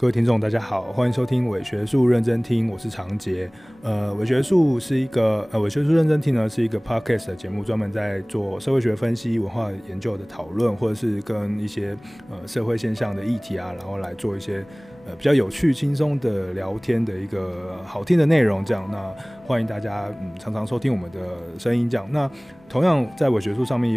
各位听众，大家好，欢迎收听伪学术认真听，我是常杰。呃，伪学术是一个呃，伪学术认真听呢是一个 podcast 的节目，专门在做社会学分析、文化研究的讨论，或者是跟一些呃社会现象的议题啊，然后来做一些。呃，比较有趣、轻松的聊天的一个好听的内容，这样，那欢迎大家嗯常常收听我们的声音，这样。那同样在伪学术上面也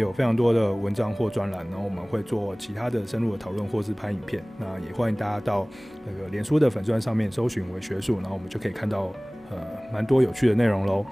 有非常多的文章或专栏，然后我们会做其他的深入的讨论，或是拍影片。那也欢迎大家到那个脸书的粉专上面搜寻伪学术，然后我们就可以看到呃蛮多有趣的内容喽。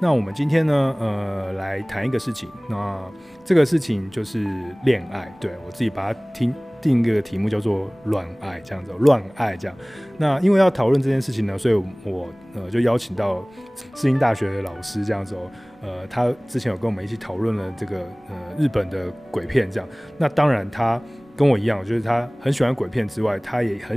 那我们今天呢，呃，来谈一个事情，那这个事情就是恋爱，对，我自己把它听。定一个题目叫做“乱爱”这样子，乱爱这样。那因为要讨论这件事情呢，所以我呃就邀请到世新大学的老师这样子哦。呃，他之前有跟我们一起讨论了这个呃日本的鬼片这样。那当然他跟我一样，就是他很喜欢鬼片之外，他也很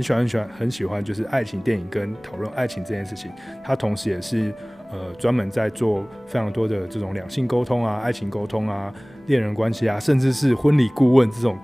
喜欢很喜欢很喜欢就是爱情电影跟讨论爱情这件事情。他同时也是呃专门在做非常多的这种两性沟通啊、爱情沟通啊、恋人关系啊，甚至是婚礼顾问这种。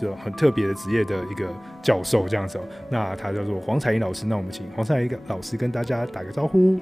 就很特别的职业的一个教授这样子，那他叫做黄彩英老师。那我们请黄彩英老师跟大家打个招呼。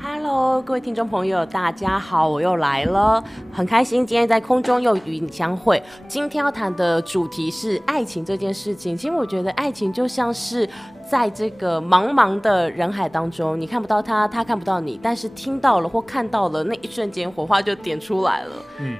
Hello，各位听众朋友，大家好，我又来了，很开心今天在空中又与你相会。今天要谈的主题是爱情这件事情。其实我觉得爱情就像是在这个茫茫的人海当中，你看不到他，他看不到你，但是听到了或看到了那一瞬间，火花就点出来了。嗯。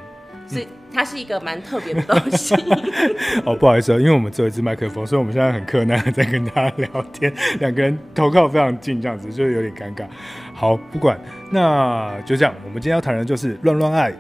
是，它是一个蛮特别的东西。哦，不好意思，因为我们只有一支麦克风，所以我们现在很困难在跟大家聊天，两个人头靠非常近，这样子就是有点尴尬。好，不管，那就这样。我们今天要谈的就是乱乱爱。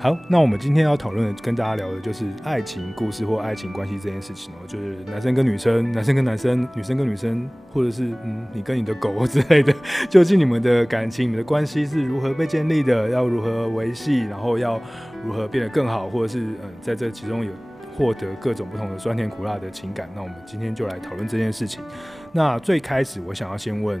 好，那我们今天要讨论的，跟大家聊的就是爱情故事或爱情关系这件事情哦，就是男生跟女生，男生跟男生，女生跟女生，或者是嗯，你跟你的狗之类的，究竟你们的感情、你们的关系是如何被建立的？要如何维系？然后要如何变得更好？或者是嗯，在这其中有获得各种不同的酸甜苦辣的情感？那我们今天就来讨论这件事情。那最开始，我想要先问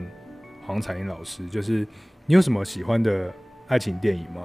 黄彩英老师，就是你有什么喜欢的爱情电影吗？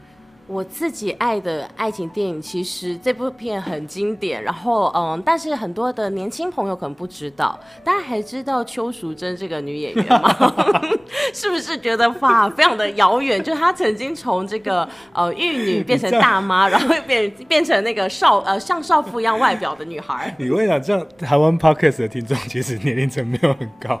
我自己爱的爱情电影，其实这部片很经典。然后，嗯，但是很多的年轻朋友可能不知道，大家还知道邱淑贞这个女演员吗？是不是觉得哇，非常的遥远？就是她曾经从这个呃玉女变成大妈，然后变变成那个少呃像少妇一样外表的女孩。你问啊，这样台湾 Podcast 的听众其实年龄层没有很高，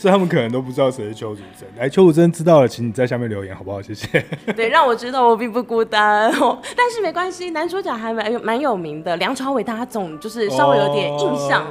所以他们可能都不知道谁是邱淑贞。来，邱淑贞知道了，请你在下面留言好不好？谢谢。对，让我知道我并不孤。孤单哦，但是没关系，男主角还蛮有蛮有名的，梁朝伟，大家总就是稍微有点印象。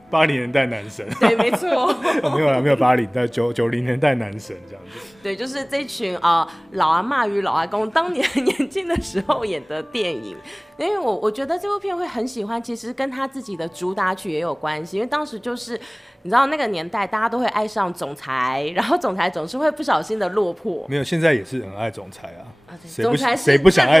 八零年代男神，对，没错、哦，没有啊，没有八零代九九零年代男神这样子。对，就是这群啊、呃、老阿妈与老阿公当年 年轻的时候演的电影。因为我我觉得这部片会很喜欢，其实跟他自己的主打曲也有关系，因为当时就是。你知道那个年代，大家都会爱上总裁，然后总裁总是会不小心的落魄。没有，现在也是很爱总裁啊。啊总裁谁不想爱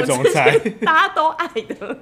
总裁？大家都爱的。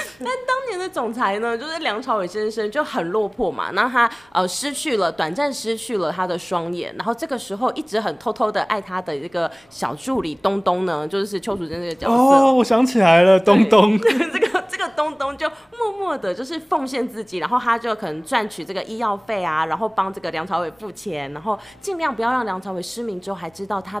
但当年的总裁呢，就是梁朝伟先生就很落魄嘛。然后他呃失去了，短暂失去了他的双眼。然后这个时候一直很偷偷的爱他的这个小助理东东呢，就是邱淑贞这个角色。哦，我想起来了，东东。这个这个东东就默默的，就是奉献自己，然后他就可能赚取这个医药费啊，然后。然后帮这个梁朝伟付钱，然后尽量不要让梁朝伟失明之后还知道他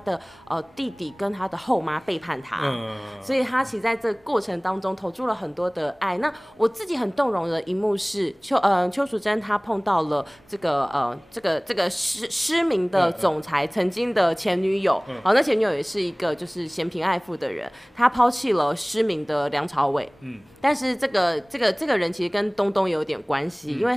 的呃弟弟跟他的后妈背叛他，嗯、所以他其实在这个过程当中投注了很多的爱。那我自己很动容的一幕是邱呃邱淑贞她碰到了这个呃这个这个失失明的总裁曾经的前女友，好、嗯哦，那前女友也是一个就是嫌贫爱富的人，她抛弃了失明的梁朝伟，嗯。但是这个这个这个人其实跟东东有点关系，嗯、因为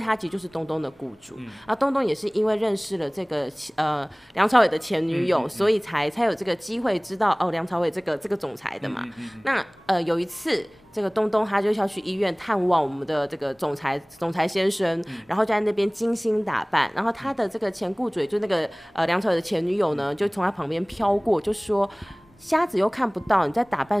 他其实就是东东的雇主。嗯、啊，东东也是因为认识了这个呃梁朝伟的前女友，所以才才有这个机会知道哦梁朝伟这个这个总裁的嘛。嗯那呃有一次，这个东东他就要去医院探望我们的这个总裁总裁先生，嗯、然后就在那边精心打扮，然后他的这个前雇主就那个呃梁朝伟的前女友呢，就从他旁边飘过，就说。瞎子又看不到，你在打扮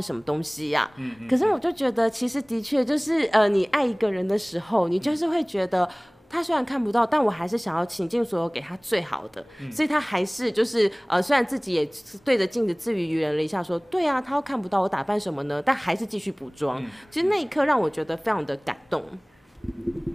什么东西呀？嗯嗯。可是我就觉得，其实的确就是，呃，你爱一个人的时候，你就是会觉得。他虽然看不到，但我还是想要倾尽所有给他最好的，嗯、所以他还是就是呃，虽然自己也对着镜子自娱于人了一下，说对啊，他又看不到我打扮什么呢？但还是继续补妆。嗯、其实那一刻让我觉得非常的感动。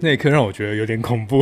那一刻让我觉得有点恐怖，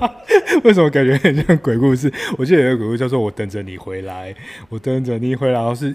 为什么感觉很像鬼故事？我记得有个鬼故事叫做“我等着你回来”，我等着你回来，然后是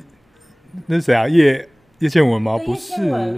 那是谁啊？叶叶倩文吗？不是，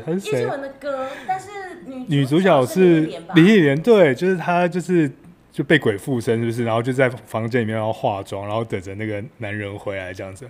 还是谁？叶倩文的歌，但是女女主角是林忆莲，对，就是她，就是就被鬼附身，是不是？然后就在房间里面要化妆，然后等着那个男人回来，这样子。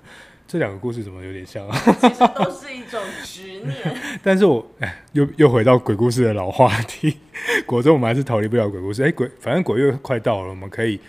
这两个故事怎么有点像啊？其实都是一种执念。但是我哎，又又回到鬼故事的老话题。果真我们还是逃离不了鬼故事。哎，鬼，反正鬼月快到了，我们可以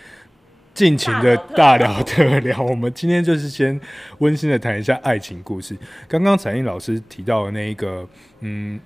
尽情的大聊特聊。我们今天就是先温馨的谈一下爱情故事。刚刚彩英老师提到的那一个，嗯，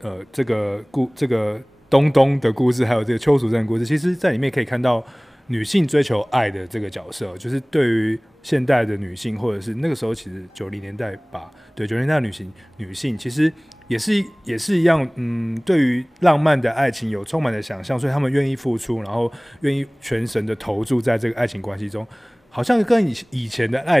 呃，这个故这个东东的故事，还有这个邱淑贞的故事，其实在里面可以看到女性追求爱的这个角色，就是对于。现代的女性，或者是那个时候，其实九零年代吧，对九零年代女性，女性其实也是也是一样，嗯，对于浪漫的爱情有充满的想象，所以他们愿意付出，然后愿意全神的投注在这个爱情关系中，好像跟以以前的爱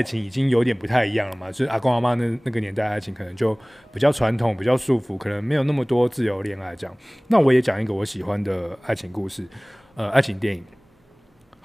情已经有点不太一样了嘛，就是阿公阿妈那那个年代爱情可能就比较传统，比较束缚，可能没有那么多自由恋爱这样。那我也讲一个我喜欢的爱情故事，呃，爱情电影。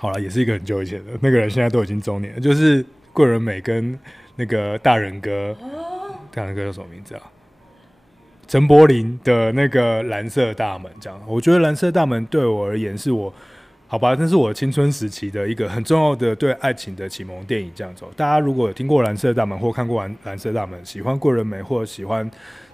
好了，也是一个很久以前的那个人，现在都已经中年了。就是桂纶镁跟那个大人哥，大人哥叫什么名字啊？陈柏霖的那个《蓝色大门》这样。我觉得《蓝色大门》对我而言是我，好吧，那是我青春时期的一个很重要的对爱情的启蒙电影。这样走，大家如果有听过《蓝色大门》或看过《蓝蓝色大门》，喜欢桂纶镁或喜欢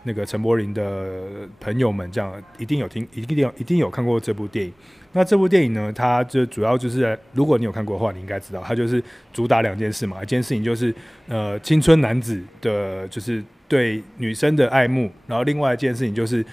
那个陈柏霖的朋友们，这样一定有听，一定有，一定有看过这部电影。那这部电影呢，它就主要就是，如果你有看过的话，你应该知道，它就是主打两件事嘛。一件事情就是，呃，青春男子的，就是对女生的爱慕；然后另外一件事情就是，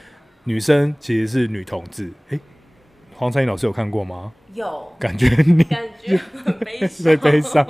女生其实是女同志。诶，黄灿英老师有看过吗？有。感觉你感觉很悲 伤。被悲伤。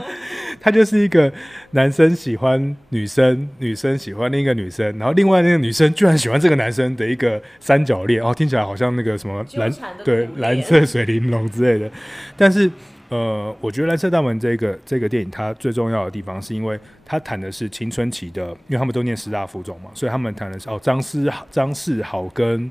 他就是一个男生喜欢女生，女生喜欢另一个女生，然后另外那个女生居然喜欢这个男生的一个三角恋哦，听起来好像那个什么蓝对蓝色水玲珑之类的。但是呃，我觉得《蓝色大门》这个这个电影它最重要的地方是因为它谈的是青春期的，因为他们都念师大附中嘛，所以他们谈的是哦张思张世豪跟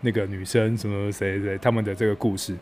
那个女生什么谁谁他们的这个故事。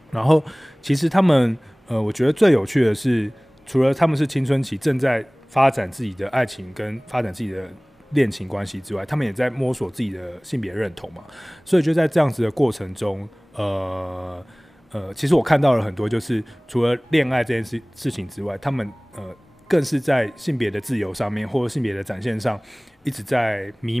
然后其实他们呃，我觉得最有趣的是。除了他们是青春期正在发展自己的爱情跟发展自己的恋情关系之外，他们也在摸索自己的性别认同嘛。所以就在这样子的过程中，呃呃，其实我看到了很多，就是除了恋爱这件事事情之外，他们呃更是在性别的自由上面或者性别的展现上一直在迷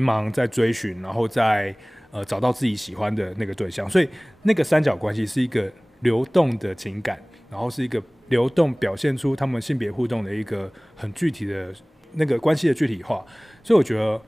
茫，在追寻，然后在呃找到自己喜欢的那个对象。所以那个三角关系是一个流动的情感，然后是一个。流动表现出他们性别互动的一个很具体的那个关系的具体化，所以我觉得，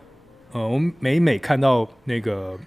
呃，我们每每看到那个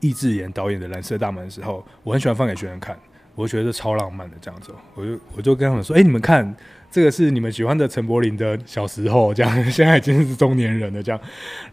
易智言导演的《蓝色大门》的时候，我很喜欢放给学生看，我觉得超浪漫的这样子，我就我就跟他们说，哎、你们看。这个是你们喜欢的陈柏霖的小时候，这样 现在已经是中年人了，这样。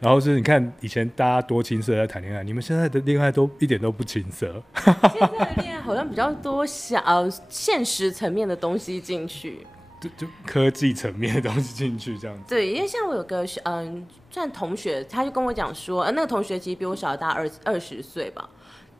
然后是你看以前大家多青涩在谈恋爱，你们现在的恋爱都一点都不青涩。现在的恋爱好像比较多想呃现实层面的东西进去，就就科技层面的东西进去这样子。对，因为像我有个嗯、呃，算同学，他就跟我讲说，呃，那个同学其实比我小大二二十岁吧。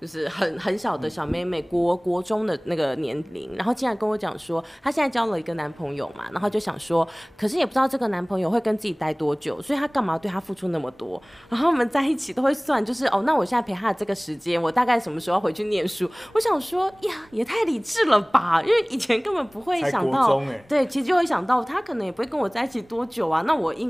就是很很小的小妹妹，国国中的那个年龄，然后竟然跟我讲说，她现在交了一个男朋友嘛，然后就想说，可是也不知道这个男朋友会跟自己待多久，所以她干嘛对他付出那么多？然后我们在一起都会算，就是哦，那我现在陪他的这个时间，我大概什么时候要回去念书？我想说呀，也太理智了吧，因为以前根本不会想到，欸、对，其实就会想到他可能也不会跟我在一起多久啊，那我应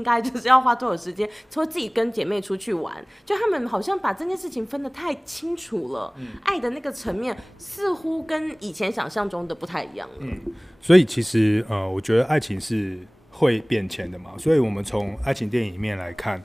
该就是要花多少时间，说自己跟姐妹出去玩，就他们好像把这件事情分得太清楚了。嗯，爱的那个层面似乎跟以前想象中的不太一样。嗯，所以其实呃，我觉得爱情是会变迁的嘛。所以我们从爱情电影里面来看，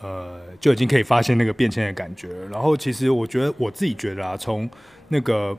呃，就已经可以发现那个变迁的感觉。然后其实我觉得我自己觉得啊，从那个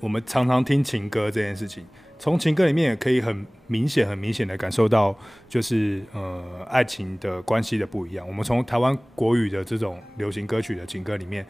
我们常常听情歌这件事情，从情歌里面也可以很明显、很明显的感受到，就是呃，爱情的关系的不一样。我们从台湾国语的这种流行歌曲的情歌里面。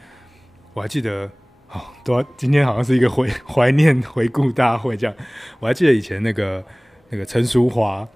我还记得好，都今天好像是一个回怀念回顾大会这样。我还记得以前那个那个陈淑桦，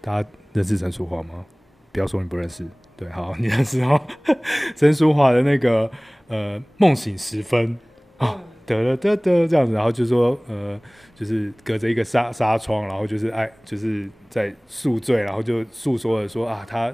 大家认识陈淑桦吗？不要说你不认识，对，好，你认识哦。陈淑桦的那个呃梦醒时分啊，得了得得这样子，然后就说呃，就是隔着一个纱纱窗，然后就是爱就是在宿醉，然后就诉说了说啊，他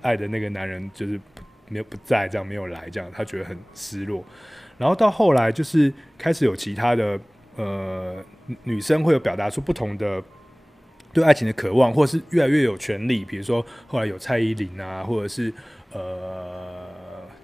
爱的那个男人就是没有不在，这样没有来，这样他觉得很失落。然后到后来就是开始有其他的呃女生会有表达出不同的对爱情的渴望，或者是越来越有权利。比如说后来有蔡依林啊，或者是呃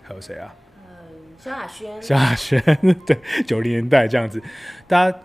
还有谁啊？嗯，萧亚轩。萧亚轩，对，九零年代这样子，大家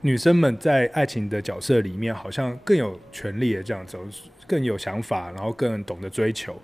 女生们在爱情的角色里面好像更有权利的这样子，更有想法，然后更懂得追求。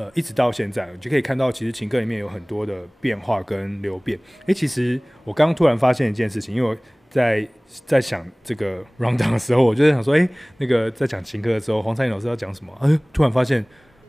呃，一直到现在，你就可以看到，其实情歌里面有很多的变化跟流变。哎、其实我刚刚突然发现一件事情，因为我在在想这个 rundown 的时候，我就在想说，哎、那个在讲情歌的时候，黄灿老师要讲什么？哎、突然发现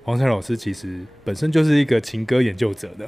黄灿老师其实本身就是一个情歌研究者的。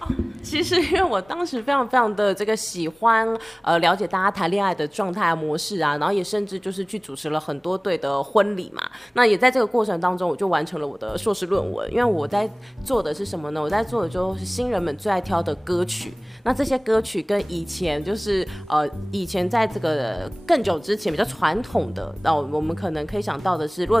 其实，因为我当时非常非常的这个喜欢，呃，了解大家谈恋爱的状态模式啊，然后也甚至就是去主持了很多对的婚礼嘛。那也在这个过程当中，我就完成了我的硕士论文。因为我在做的是什么呢？我在做的就是新人们最爱挑的歌曲。那这些歌曲跟以前就是呃，以前在这个更久之前比较传统的，那我们可能可以想到的是，如果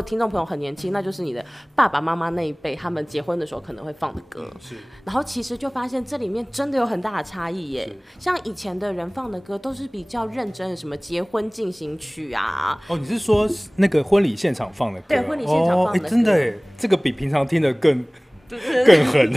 听众朋友很年轻，那就是你的爸爸妈妈那一辈他们结婚的时候可能会放的歌。是。然后其实就发现这里面真的有很大的差异耶。像以前的人放的歌都是比较认真的，什么结婚进行曲啊。哦，你是说那个婚礼现场放的歌？对，婚礼现场放的歌。哦，真的耶，这个比平常听的更 更狠。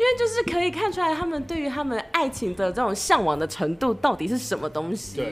因为就是可以看出来，他们对于他们爱情的这种向往的程度到底是什么东西。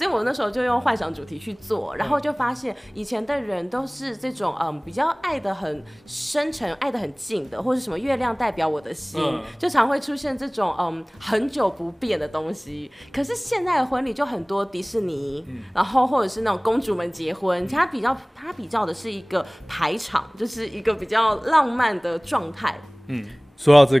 对。所以我那时候就用幻想主题去做，然后就发现以前的人都是这种嗯比较爱的很深沉、爱的很近的，或者什么月亮代表我的心，嗯、就常会出现这种嗯很久不变的东西。可是现在的婚礼就很多迪士尼，嗯、然后或者是那种公主们结婚，它比较它比较的是一个排场，就是一个比较浪漫的状态。嗯。说到这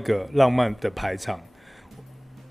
个浪漫的排场，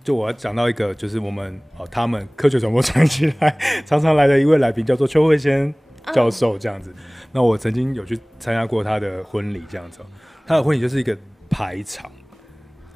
就我要讲到一个，就是我们哦，他们科学传播传起来 常常来的一位来宾，叫做邱慧仙教授，这样子。嗯、那我曾经有去参加过他的婚礼，这样子。他的婚礼就是一个排场，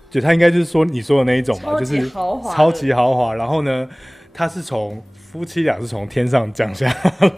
就他应该就是说你说的那一种吧，就是超级豪华。然后呢，他是从夫妻俩是从天上降下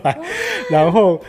来，嗯、然后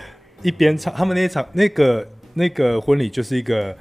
一边唱，他们那一场那个那个婚礼就是一个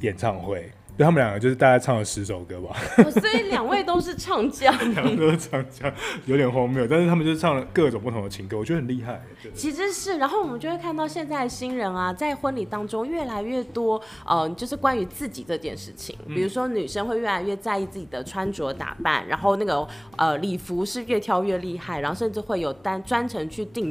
演唱会。就他们两个就是大概唱了十首歌吧，哦，所以两位都是唱将，两个都是唱将，有点荒谬，但是他们就是唱了各种不同的情歌，我觉得很厉害。其实是，然后我们就会看到现在的新人啊，在婚礼当中越来越多，嗯、呃，就是关于自己这件事情，比如说女生会越来越在意自己的穿着打扮，然后那个呃礼服是越挑越厉害，然后甚至会有单专程去定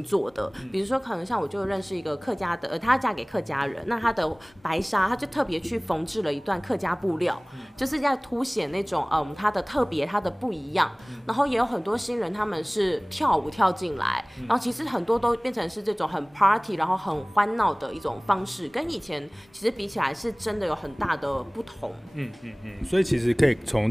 做的，比如说可能像我就认识一个客家的，呃，她嫁给客家人，那她的白纱，她就特别去缝制了一段客家。布料就是在凸显那种嗯，它的特别，它的不一样。然后也有很多新人，他们是跳舞跳进来，然后其实很多都变成是这种很 party，然后很欢闹的一种方式，跟以前其实比起来是真的有很大的不同。嗯嗯嗯。所以其实可以从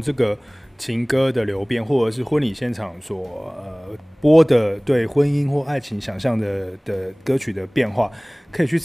这个情歌的流变，或者是婚礼现场所呃播的对婚姻或爱情想象的的歌曲的变化，可以去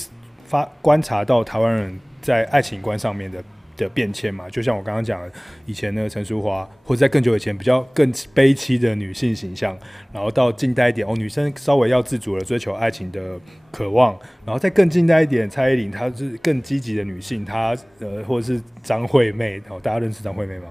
发观察到台湾人在爱情观上面的。的变迁嘛，就像我刚刚讲的，以前那个陈淑华，或者在更久以前比较更悲凄的女性形象，然后到近代一点哦，女生稍微要自主的追求爱情的渴望，然后再更近代一点，蔡依林她是更积极的女性，她呃或者是张惠妹哦，大家认识张惠妹吗？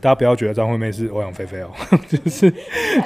大家不要觉得张惠妹是欧阳菲菲哦，就是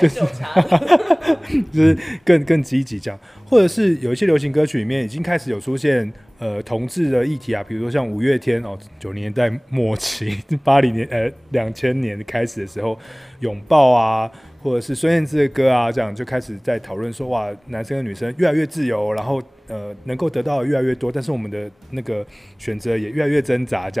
就是 就是更更积极这样，或者是有一些流行歌曲里面已经开始有出现呃同志的议题啊，比如说像五月天哦，九零年代末期，八零年呃两千年开始的时候，拥抱啊，或者是孙燕姿的歌啊，这样就开始在讨论说哇，男生和女生越来越自由，然后呃能够得到越来越多，但是我们的那个选择也越来越挣扎这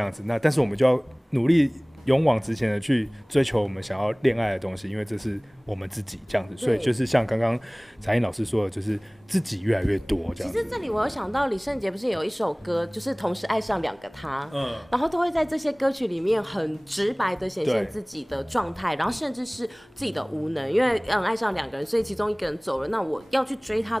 样子，那但是我们就要努力。勇往直前的去追求我们想要恋爱的东西，因为这是我们自己这样子，所以就是像刚刚彩英老师说的，就是自己越来越多这样。其实这里我有想到李圣杰不是有一首歌，就是同时爱上两个他，嗯，然后都会在这些歌曲里面很直白的显现自己的状态，然后甚至是自己的无能，因为嗯爱上两个人，所以其中一个人走了，那我要去追他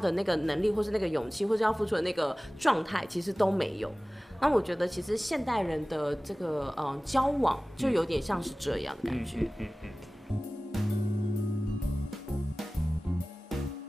的那个能力，或是那个勇气，或是要付出的那个状态，其实都没有。那我觉得，其实现代人的这个呃交往，就有点像是这样的感觉。嗯嗯，嗯，嗯。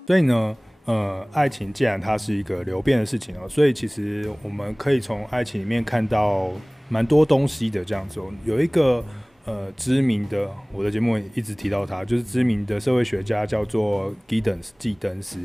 所以呢，呃，爱情既然它是一个流变的事情哦，所以其实我们可以从爱情里面看到蛮多东西的。这样子，有一个呃知名的，我的节目一直提到他，就是知名的社会学家叫做纪登斯，纪登斯。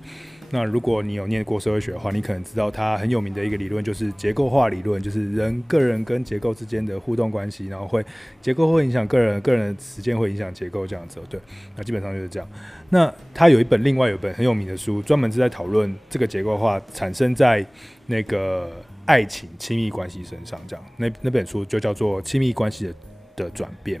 那如果你有念过社会学的话，你可能知道它很有名的一个理论就是结构化理论，就是人个人跟结构之间的互动关系，然后会结构会影响个人，个人的时间会影响结构这样子。对，那基本上就是这样。那他有一本另外有一本很有名的书，专门是在讨论这个结构化产生在那个爱情亲密关系身上，这样。那那本书就叫做《亲密关系的的转变》，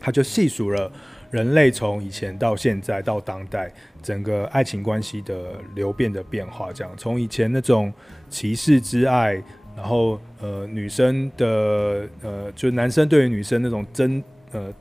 他就细数了。人类从以前到现在到当代，整个爱情关系的流变的变化，这样从以前那种骑士之爱，然后呃女生的呃就男生对于女生那种真呃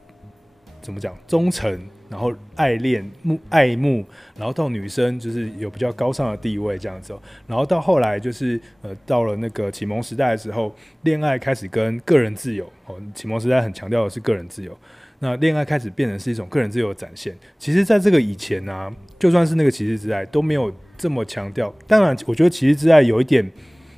怎么讲忠诚，然后爱恋慕爱慕，然后到女生就是有比较高尚的地位这样子，然后到后来就是呃到了那个启蒙时代的时候，恋爱开始跟个人自由哦，启蒙时代很强调的是个人自由。那恋爱开始变成是一种个人自由的展现。其实，在这个以前呢、就算是那个骑士之爱都没有这么强调。当然，我觉得骑士之爱有一点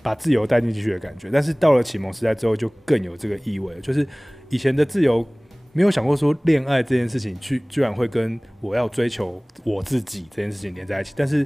把自由带进去的感觉。但是到了启蒙时代之后，就更有这个意味了。就是以前的自由，没有想过说恋爱这件事情，去居然会跟我要追求我自己这件事情连在一起。但是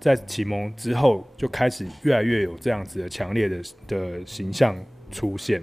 在启蒙之后，就开始越来越有这样子的强烈的的形象出现。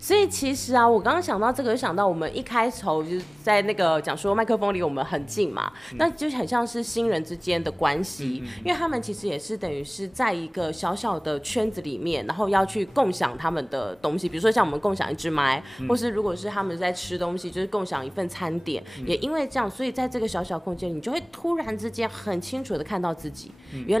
所以其实啊，我刚刚想到这个，就想到我们一开头就是在那个讲说麦克风离我们很近嘛，嗯、那就很像是新人之间的关系，嗯嗯嗯，因为他们其实也是等于是在一个小小的圈子里面，然后要去共享他们的东西，比如说像我们共享一支麦，嗯、或是如果是他们在吃东西，就是共享一份餐点，嗯、也因为这样，所以在这个小小空间，你就会突然之间很清楚的看到自己，嗯、原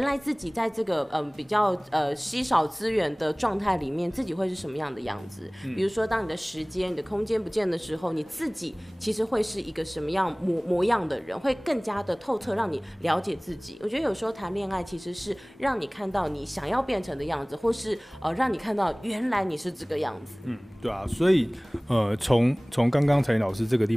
来自己在这个嗯、呃、比较呃稀少资源的状态里面，自己会是什么样的样子，嗯、比如。说，当你的时间、你的空间不见的时候，你自己其实会是一个什么样模模样的人，会更加的透彻，让你了解自己。我觉得有时候谈恋爱其实是让你看到你想要变成的样子，或是呃让你看到原来你是这个样子。嗯，对啊，所以呃从从刚刚陈老师这个地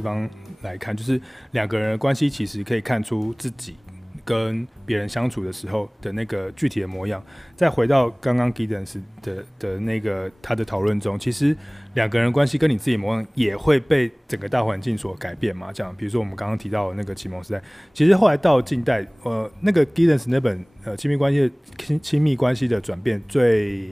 方来看，就是两个人的关系其实可以看出自己。跟别人相处的时候的那个具体的模样，再回到刚刚 Giddens 的的那个他的讨论中，其实两个人关系跟你自己模样也会被整个大环境所改变嘛。这样，比如说我们刚刚提到的那个启蒙时代，其实后来到近代，呃，那个 Giddens 那本呃亲密关系亲亲密关系的转变最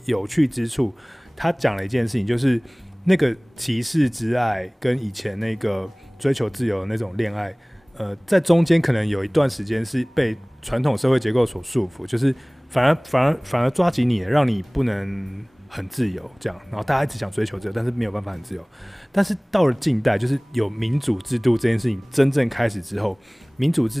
有趣之处，他讲了一件事情，就是那个骑士之爱跟以前那个追求自由的那种恋爱。呃，在中间可能有一段时间是被传统社会结构所束缚，就是反而反而反而抓紧你，让你不能很自由这样。然后大家一直想追求自由，但是没有办法很自由。但是到了近代，就是有民主制度这件事情真正开始之后，民主制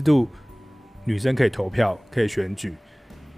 度女生可以投票，可以选举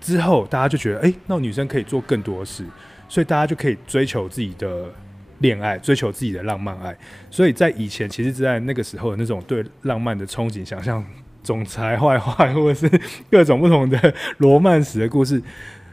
之后，大家就觉得，哎、那女生可以做更多事，所以大家就可以追求自己的。恋爱，追求自己的浪漫爱，所以在以前，其实是在那个时候的那种对浪漫的憧憬、想象、总裁坏坏，或者是各种不同的罗曼史的故事，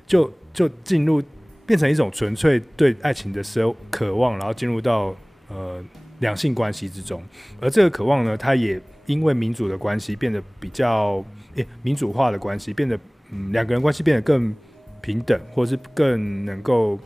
就就进入变成一种纯粹对爱情的奢渴望，然后进入到呃两性关系之中。而这个渴望呢，它也因为民主的关系变得比较诶、民主化的关系，变得嗯两个人关系变得更平等，或是更能够。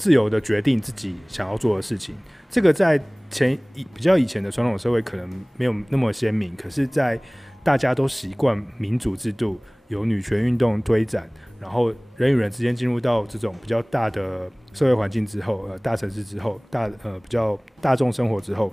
自由的决定自己想要做的事情，这个在前以比较以前的传统社会可能没有那么鲜明，可是，在大家都习惯民主制度、有女权运动推展，然后人与人之间进入到这种比较大的社会环境之后，呃，大城市之后，大呃比较大众生活之后，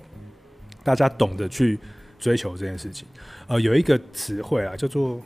大家懂得去追求这件事情。呃，有一个词汇啊，叫做。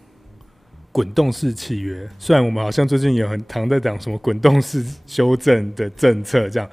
滚动式契约，虽然我们好像最近也很常在讲什么滚动式修正的政策，这样，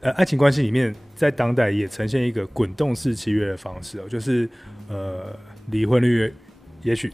呃，爱情关系里面，在当代也呈现一个滚动式契约的方式哦，就是呃，离婚率也许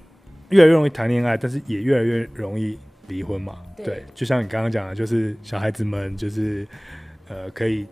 越来越容易谈恋爱，但是也越来越容易离婚嘛。对，对，就像你刚刚讲的，就是小孩子们就是呃可以。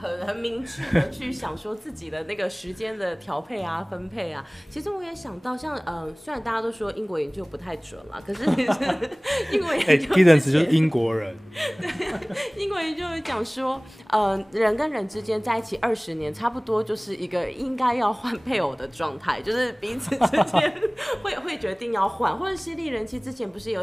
很很明确的去 想说自己的那个时间的调配啊、分配啊。其实我也想到像，像呃，虽然大家都说英国研究不太准了，可是其 实英国研究，欸、就是英国人。对，英国研究会讲说，呃，人跟人之间在一起二十年，差不多就是一个应该要换配偶的状态，就是彼此之间会会决定要换。或者犀利人妻之前不是有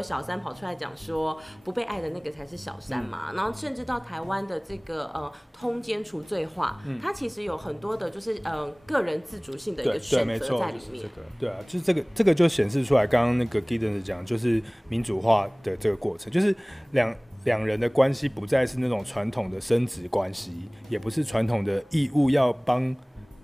小三跑出来讲说，不被爱的那个才是小三嘛？嗯、然后甚至到台湾的这个呃通奸。除罪化，嗯，它其实有很多的，就是呃个人自主性的一个选择在里面。这个、对啊，就是这个这个就显示出来，刚刚那个 Giddens 讲，就是民主化的这个过程，就是两两人的关系不再是那种传统的生殖关系，也不是传统的义务要帮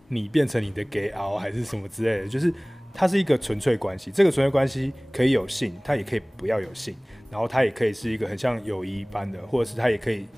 你变成你的 gay 熬还是什么之类的，就是它是一个纯粹关系。这个纯粹关系可以有性，它也可以不要有性，然后它也可以是一个很像友谊般的，或者是它也可以。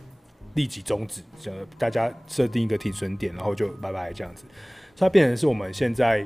立即终止，就大家设定一个停损点，然后就拜拜这样子，所以它变成是我们现在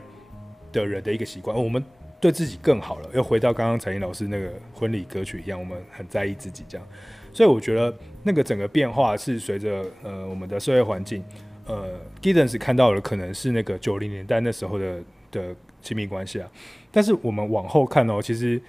的人的一个习惯。我们对自己更好了，又回到刚刚采瀅老师那个婚礼歌曲一样，我们很在意自己这样。所以我觉得那个整个变化是随着呃我们的社会环境，呃，Giddens 看到的可能是那个九零年代那时候的的亲密关系啊，但是我们往后看哦，其实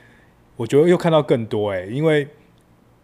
我觉得又看到更多哎、因为。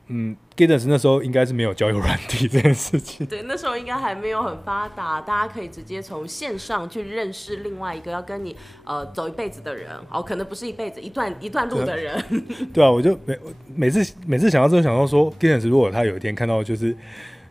嗯，Giddens 那时候应该是没有交友软体这件事情。对，那时候应该还没有很发达，大家可以直接从线上去认识另外一个要跟你呃走一辈子的人，哦，可能不是一辈子，一段一段路的人。对啊，我就每每次每次想到这个，想到说，Giddens 如果他有一天看到就是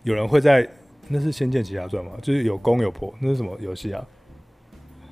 有人会在，那是《仙剑奇侠传》吗？就是有公有婆，那是什么游戏啊？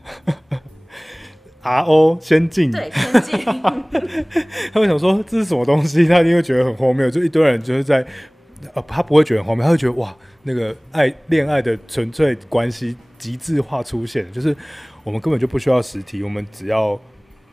R O 先进，对，先进。他会想说这是什么东西？他一定会觉得很荒谬。就一堆人就是在，呃，他不会觉得很荒谬，他会觉得哇，那个爱恋爱的纯粹关系极致化出现，就是我们根本就不需要实体，我们只要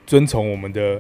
遵从我们的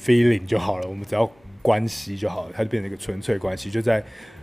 feeling 就好了，我们只要关系就好了，它就变成一个纯粹关系，就在。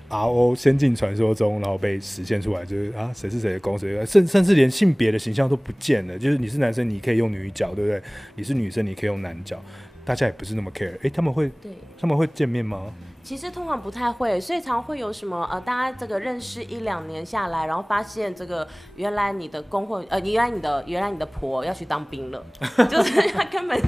R O 仙境传说中，然后被实现出来，就是啊，谁是谁的公，谁甚甚至连性别的形象都不见了，就是你是男生，你可以用女角，对不对？你是女生，你可以用男角，大家也不是那么 care。哎，他们会，对，他们会见面吗？其实通常不太会，所以常会有什么呃，大家这个认识一两年下来，然后发现这个原来你的公或呃，原来你的原来你的婆要去当兵了，就是他根本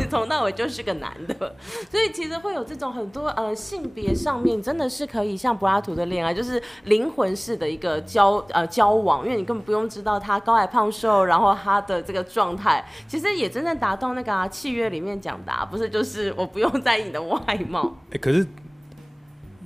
从到尾就是个男的，所以其实会有这种很多呃性别上面真的是可以像柏拉图的恋爱，就是灵魂式的一个交呃交往，因为你根本不用知道他高矮胖瘦，然后他的这个状态，其实也真正达到那个、啊、契约里面讲的、啊，不是就是我不用在意你的外貌，哎、欸，可是。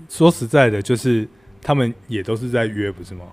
说实在的，就是他们也都是在约，不是吗？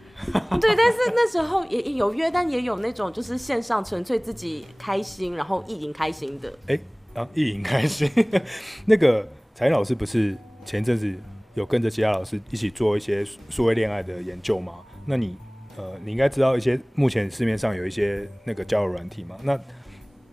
对，但是那时候也有约，但也有那种就是线上纯粹自己开心，然后意淫开心的。哎、欸，啊，意淫开心。那个采瀅老师不是前阵子有跟着其他老师一起做一些所谓恋爱的研究吗？那你呃，你应该知道一些目前市面上有一些那个交友软体嘛？那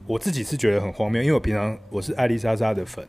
我自己是觉得很荒谬，因为我平常我是艾丽莎莎的粉。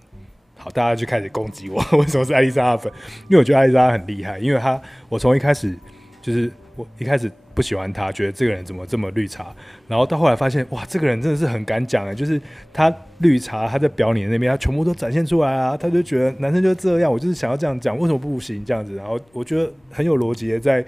好，大家就开始攻击我。为什么是艾丽莎的粉？因为我觉得艾丽莎很厉害。因为她，我从一开始就是我一开始不喜欢她，觉得这个人怎么这么绿茶。然后到后来发现，哇，这个人真的是很敢讲哎，就是她绿茶，她在表演那边，她全部都展现出来啊。他就觉得男生就这样，我就是想要这样讲，为什么不行这样子？然后我觉得很有逻辑的在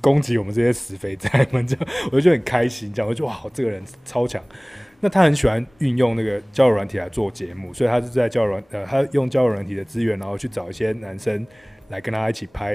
攻击我们这些死肥宅们，这样我就很开心。这样我就哇，这个人超强。那他很喜欢运用那个交友软体来做节目，所以他是在交友软呃，他用交友软体的资源，然后去找一些男生来跟他一起拍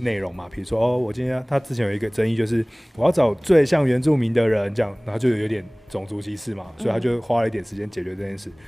内容嘛。比如说，哦，我今天他之前有一个争议，就是我要找最像原住民的人，这样，然后就有点种族歧视嘛，所以他就花了一点时间解决这件事。嗯。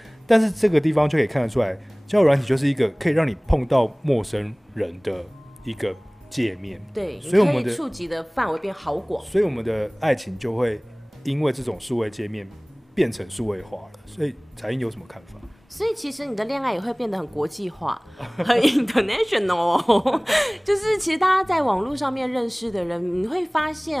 但是这个地方就可以看得出来，交友软体就是一个可以让你碰到陌生人的一个界面。对，所以我们的触及的范围变好广，所以我们的爱情就会因为这种数位界面。变成数位化了，所以才英有什么看法？所以其实你的恋爱也会变得很国际化，很 international。就是其实大家在网络上面认识的人，你会发现，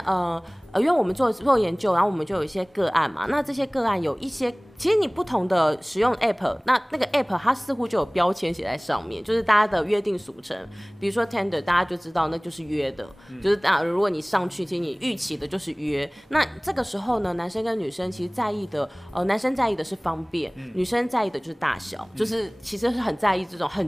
呃呃，因为我们做做研究，然后我们就有一些个案嘛，那这些个案有一些。其实你不同的使用 app，那那个 app 它似乎就有标签写在上面，就是大家的约定俗成。比如说 Tender，大家就知道那就是约的，嗯、就是啊，如果你上去，其实你预期的就是约。那这个时候呢，男生跟女生其实在意的，呃，男生在意的是方便，嗯、女生在意的就是大小，嗯、就是其实是很在意这种很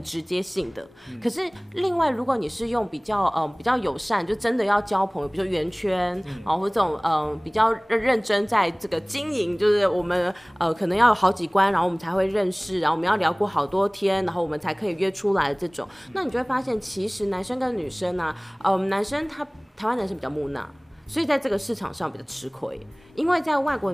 直接性的。嗯、可是另外，如果你是用比较嗯、呃、比较友善，就真的要交朋友，比如说圆圈，嗯、然后或这种嗯、比较认认真在这个经营，就是我们呃。可能要有好几关，然后我们才会认识，然后我们要聊过好多天，然后我们才可以约出来这种。那你就会发现，其实男生跟女生呢、啊，呃，男生他台湾男生比较木讷，所以在这个市场上比较吃亏，因为在外国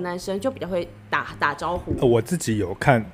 男生就比较会打打招呼。我自己有看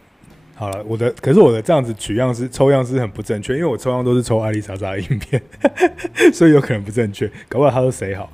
好了，我的可是我的这样子取样是抽样是很不正确，因为我抽样都是抽艾丽莎莎的影片，所以有可能不正确，搞不好他说谁好。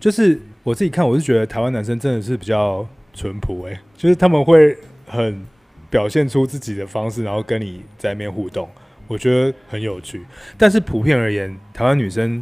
就是我自己看，我是觉得台湾男生真的是比较淳朴哎，就是他们会。很表现出自己的方式，然后跟你在面互动，我觉得很有趣。但是普遍而言，台湾女生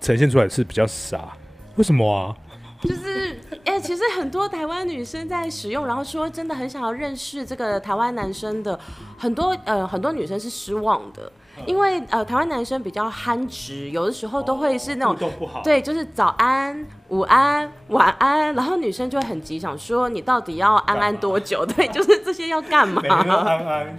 呈现出来是比较傻，为什么啊？就是，哎、欸，其实很多台湾女生在使用，然后说真的很想要认识这个台湾男生的，很多呃很多女生是失望的。因为呃，台湾男生比较憨直，有的时候都会是那种，哦、对，就是早安、午安、晚安，然后女生就会很急，想说你到底要安安多久？对，就是这些要干嘛？安安，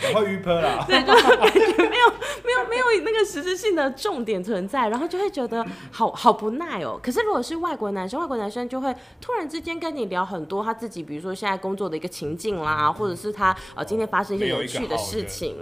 赶快约炮啦！对，就是感觉 没有没有没有那个实质性的重点存在，然后就会觉得好好不耐哦。可是如果是外国男生，外国男生就会突然之间跟你聊很多他自己，比如说现在工作的一个情境啦，或者是他呃今天发生一些有趣的事情。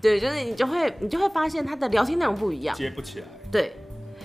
对，就是你就会你就会发现他的聊天内容不一样，接不起来。对，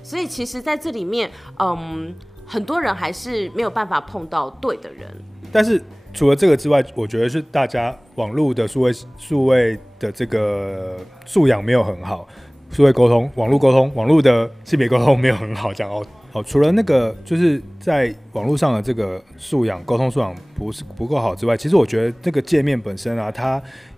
所以其实在这里面，嗯，很多人还是没有办法碰到对的人。但是除了这个之外，我觉得是大家网络的数位数位的这个素养没有很好，数位沟通、网络沟通、网络的性别沟通没有很好，讲哦。好，除了那个就是在网络上的这个素养、沟通素养不是不够好之外，其实我觉得这个界面本身啊，它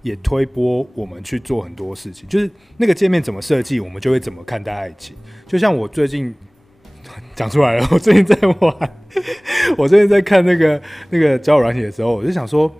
也推波我们去做很多事情。就是那个界面怎么设计，我们就会怎么看待爱情。就像我最近讲出来了，我最近在玩，我最近在看那个那个交友软体的时候，我就想说，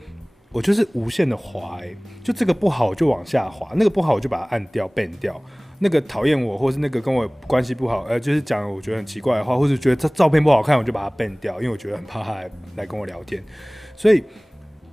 我就是无限的滑，欸，就这个不好我就往下滑，那个不好我就把它按掉、ban 掉。那个讨厌我，或是那个跟我关系不好，呃，就是讲我觉得很奇怪的话，或是觉得这照片不好看，我就把它 ban 掉，因为我觉得很怕他来来跟我聊天，所以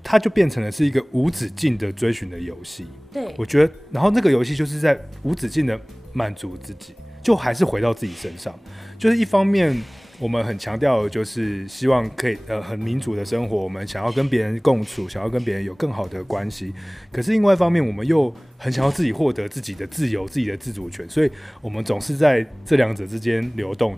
它就变成了是一个无止境的追寻的游戏。对，我觉得，然后那个游戏就是在无止境的满足自己，就还是回到自己身上，就是一方面。我们很强调就是希望可以呃很民主的生活，我们想要跟别人共处，想要跟别人有更好的关系。可是另外一方面，我们又很想要自己获得自己的自由、自己的自主权，所以我们总是在这两者之间流动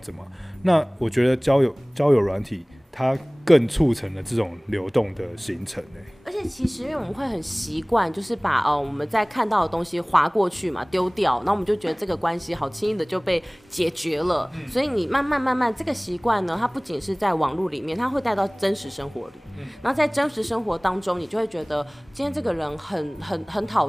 着嘛。那我觉得交友交友软体它更促成了这种流动的形成呢。而且其实，因为我们会很习惯，就是把呃我们在看到的东西划过去嘛，丢掉，然后我们就觉得这个关系好轻易的就被解决了。嗯、所以你慢慢慢慢这个习惯呢，它不仅是在网络里面，它会带到真实生活里。嗯、然后在真实生活当中，你就会觉得今天这个人很很很讨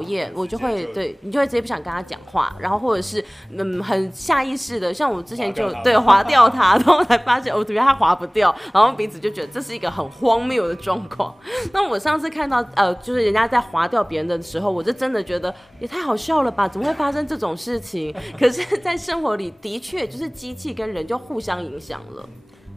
厌，我就会对你就会直接不想跟他讲话，然后或者是嗯很下意识的，像我之前就对划掉他，然后才发现哦，原来他划不掉，然后彼此就觉得这是一个很荒谬的状况。那我上次。看到呃，就是人家在划掉别人的时候，我就真的觉得也太好笑了吧？怎么会发生这种事情？可是，在生活里的确就是机器跟人就互相影响了。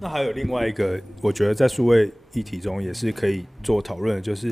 那还有另外一个，我觉得在数位议题中也是可以做讨论的，就是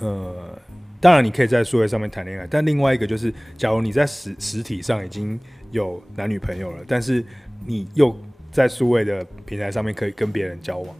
呃，当然你可以在数位上面谈恋爱，但另外一个就是，假如你在实实体上已经有男女朋友了，但是你又在数位的平台上面可以跟别人交往，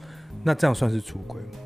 那这样算是出轨吗？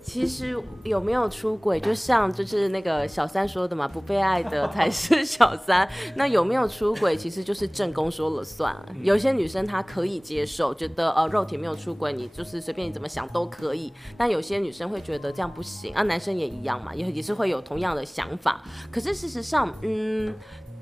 其实有没有出轨，就像就是那个小三说的嘛，不被爱的才是小三。那有没有出轨，其实就是正宫说了算。有些女生她可以接受，觉得呃肉体没有出轨，你就是随便你怎么想都可以。但有些女生会觉得这样不行啊，男生也一样嘛，也也是会有同样的想法。可是事实上，嗯。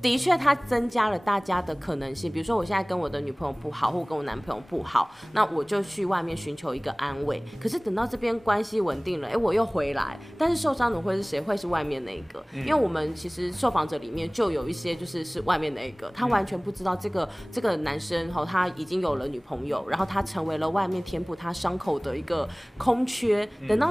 的确，它增加了大家的可能性。比如说，我现在跟我的女朋友不好，或跟我男朋友不好，那我就去外面寻求一个安慰。可是等到这边关系稳定了，哎、欸，我又回来，但是受伤的会是谁？会是外面那一个？因为我们其实受访者里面就有一些就是是外面那一个，他完全不知道这个这个男生哈，他已经有了女朋友，然后他成为了外面填补他伤口的一个空缺。等到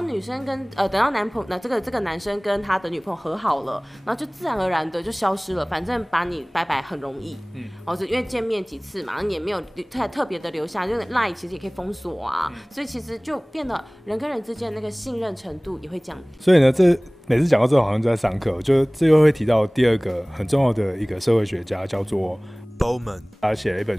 女生跟呃，等到男朋友那这个这个男生跟他的女朋友和好了，然后就自然而然的就消失了。反正。把你拜拜很容易，嗯，哦，是因为见面几次嘛，你也没有特特别的留下，就是 line 其实也可以封锁啊，嗯、所以其实就变得人跟人之间那个信任程度也会降低。所以呢，这每次讲到这好像就在上课，就这又会提到第二个很重要的一个社会学家，叫做 Bowman，他写了一本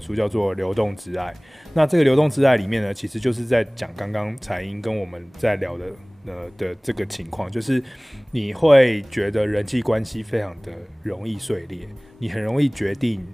书叫做《流动之爱》。那这个《流动之爱》里面呢，其实就是在讲刚刚彩英跟我们在聊的。呃的这个情况，就是你会觉得人际关系非常的容易碎裂，你很容易决定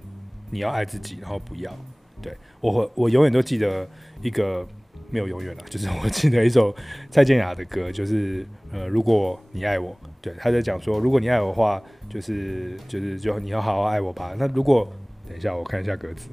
你要爱自己，然后不要。对，我，我永远都记得一个没有永远了，就是我记得一首蔡健雅的歌，就是呃，如果你爱我，对，他在讲说，如果你爱我的话，就是就是就你要好好爱我吧。那如果等一下我看一下歌词，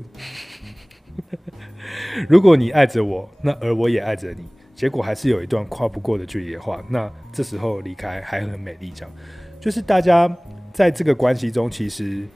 如果你爱着我，那而我也爱着你。结果还是有一段跨不过的距离的话，那这时候离开还很美丽。这样，就是大家在这个关系中，其实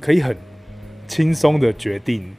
可以很轻松的决定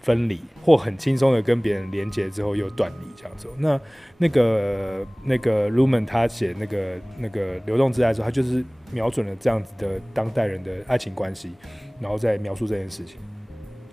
分离，或很轻松的跟别人连接之后又断离。这样子，那那个那个 Lumen 他写那个那个流动之爱的时候，他就是瞄准了这样子的当代人的爱情关系，然后再描述这件事情。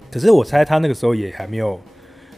可是我猜他那个时候也还没有。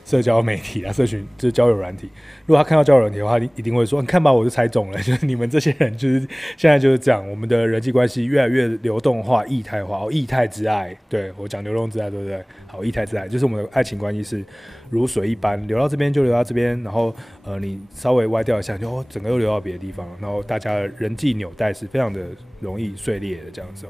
社交媒体啊，社群就是交友软体。如果他看到交友软体的话，他一定会说：“你看吧，我就猜中了，就是你们这些人就是现在就是这样，我们的人际关系越来越流动化、异态化。哦，异态之爱，对，我讲流动之爱，对不对？好，液态之爱就是我们的爱情关系是如水一般，流到这边就流到这边，然后呃，你稍微歪掉一下，就哦，整个又流到别的地方，然后大家人际纽带是非常的容易碎裂的这样子。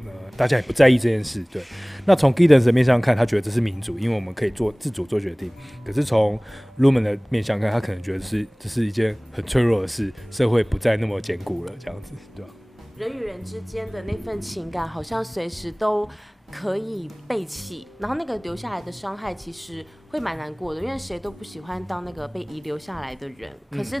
那大家也不在意这件事，对。那从 Giddens 的面向看，他觉得这是民主，因为我们可以做自主做决定。可是从 Luhmann 的面向看，他可能觉得是这是一件很脆弱的事，社会不再那么坚固了，这样子，对吧？人与人之间的那份情感，好像随时都可以背弃，然后那个留下来的伤害，其实会蛮难过的，因为谁都不喜欢当那个被遗留下来的人。嗯。可是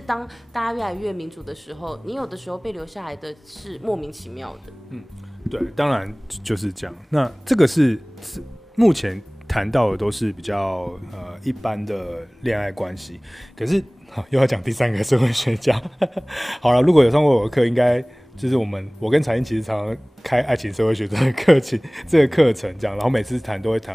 当大家越来越民主的时候，你有的时候被留下来的是莫名其妙的。嗯，对，当然就是这样。那这个是是目前。谈到的都是比较呃一般的恋爱关系，可是好又要讲第三个社会学家。好了，如果有上过我的课，应该就是我们我跟彩英其实常常开爱情社会学这个课程，这个课程这样，然后每次谈都会谈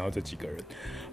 到这几个人。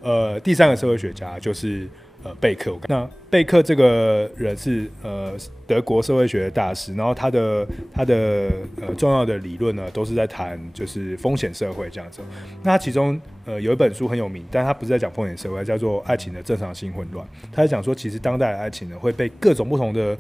呃，第三个社会学家就是。呃，贝克，那贝克这个人是呃德国社会学的大师，然后他的他的呃重要的理论呢，都是在谈就是风险社会这样子。那他其中呃有一本书很有名，但他不是在讲风险社会，叫做《爱情的正常性混乱》。他在讲说，其实当代的爱情呢会被各种不同的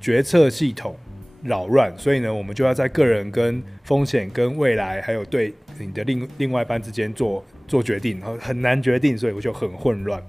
决策系统扰乱，所以呢，我们就要在个人跟风险跟未来还有对你的另另外一半之间做做决定，然后很难决定，所以我就很混乱。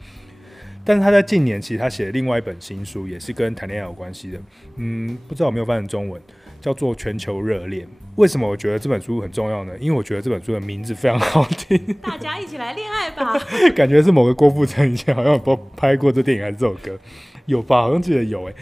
但是他在近年，其实他写了另外一本新书，也是跟谈恋爱有关系的。嗯，不知道有没有翻成中文，叫做《全球热恋》。为什么我觉得这本书很重要呢？因为我觉得这本书的名字非常好听。大家一起来恋爱吧！感觉是某个郭富城以前好像有拍过这电影还是这首歌，有吧？好像记得有诶。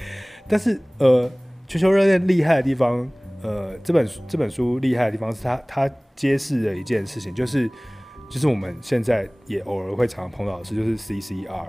但是呃，《全球热恋》厉害的地方，呃，这本这本书厉害的地方是它它揭示了一件事情，就是就是我们现在也偶尔会常碰到的事，就是 CCR。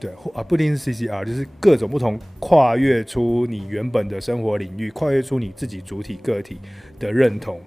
对，啊，不一定是 CCR，就是各种不同跨越出你原本的生活领域，跨越出你自己主体个体的认同，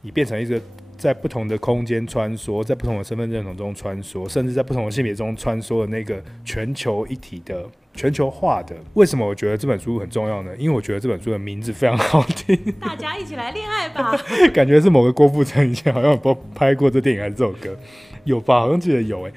你变成一个在不同的空间穿梭，在不同的身份认同中穿梭，甚至在不同的性别中穿梭的那个全球一体的全球化的。为什么我觉得这本书很重要呢？因为我觉得这本书的名字非常好听。大家一起来恋爱吧！感觉是某个郭富城以前好像有拍过这电影还是这首歌，有吧？好像记得有诶。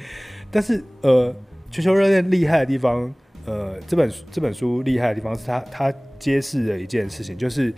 但是呃。全球热恋厉害的地方，呃，这本这本书厉害的地方是它它揭示了一件事情，就是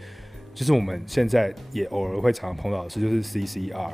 就是我们现在也偶尔会常常碰到的事，就是 CCR，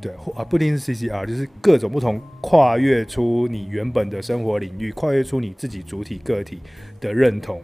对，或啊，不一定是 CCR，就是各种不同跨越出你原本的生活领域，跨越出你自己主体个体的认同，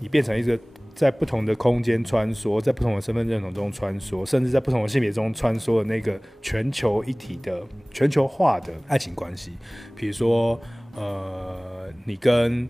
你变成一个在不同的空间穿梭，在不同的身份认同中穿梭，甚至在不同的性别中穿梭的那个全球一体的全球化的爱情关系。比如说，呃，你跟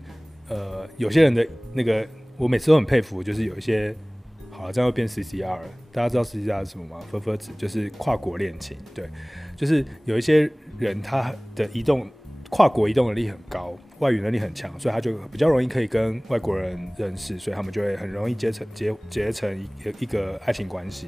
呃有些人的那个，我每次都很佩服，就是有一些，好，这样会变 CCR 了。大家知道 CCR 是什么吗？分分子就是跨国恋情，对，就是有一些人他的移动跨国移动能力很高。外语能力很强，所以他就比较容易可以跟外国人认识，所以他们就会很容易结成结结成一个一个爱情关系。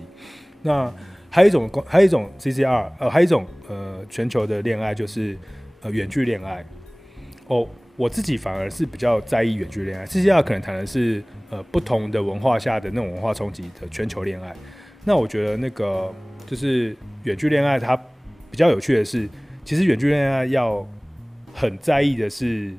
那还有一种还有一种 CCR，呃，还有一种呃全球的恋爱就是呃远距恋爱。哦，我自己反而是比较在意远距恋爱。CCR 可能谈的是呃不同的文化下的那种文化冲击的全球恋爱。那我觉得那个就是远距恋爱，它比较有趣的是，其实远距恋爱要。很在意的是，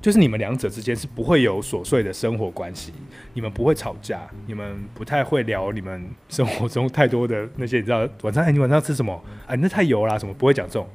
就是你们两者之间是不会有琐碎的生活关系，你们不会吵架，你们不太会聊你们生活中太多的那些，你知道晚上哎，你晚上吃什么？哎，那太油啦，什么不会讲这种，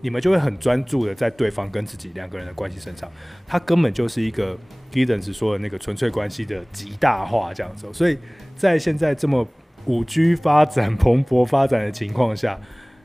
你们就会很专注的在对方跟自己两个人的关系身上，他根本就是一个 Giddens 说的那个纯粹关系的极大化这样子。所以在现在这么五 G 发展蓬勃发展的情况下，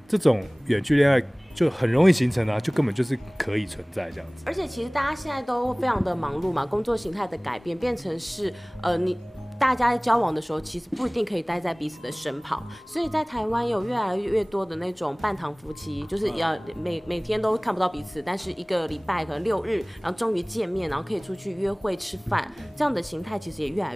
这种远距恋爱。就很容易形成啊，就根本就是可以存在这样子。而且其实大家现在都非常的忙碌嘛，工作形态的改变变成是，呃，你大家在交往的时候，其实不一定可以待在彼此的身旁。所以在台湾有越来越多的那种半糖夫妻，就是要每每天都看不到彼此，但是一个礼拜可能六日，然后终于见面，然后可以出去约会吃饭，这样的形态其实也越来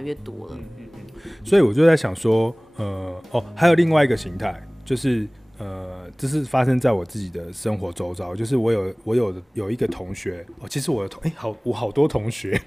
越多了。嗯嗯嗯。所以我就在想说，呃，哦，还有另外一个形态就是。呃，这是发生在我自己的生活周遭，就是我有我有有一个同学哦，其实我的同哎、欸、好，我好多同学，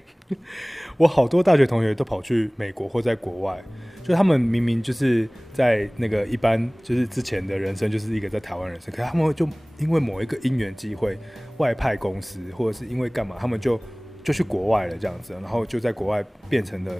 我好多大学同学都跑去美国或在国外，就他们明明就是在那个一般就是之前的人生就是一个在台湾人生，可是他们就因为某一个因缘机会外派公司，或者是因为干嘛，他们就就去国外了这样子，然后就在国外变成了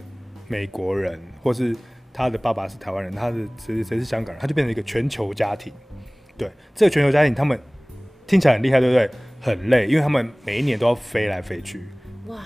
美国人，或是。他的爸爸是台湾人，他的谁谁是香港人，他就变成一个全球家庭。对，这个全球家庭，他们听起来很厉害，对不对？很累，因为他们每一年都要飞来飞去。哇，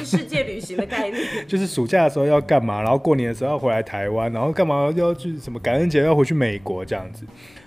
是世界旅行的概念。就是暑假的时候要干嘛，然后过年的时候要回来台湾，然后干嘛要去什么感恩节要回去美国这样子。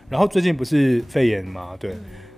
然后最近不是肺炎吗？对，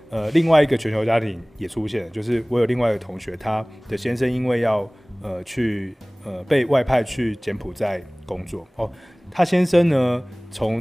呃，另外一个全球家庭也出现了，就是我有另外一个同学，他的先生因为要呃去呃被外派去柬埔寨工作哦。他先生呢，从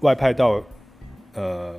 外派到呃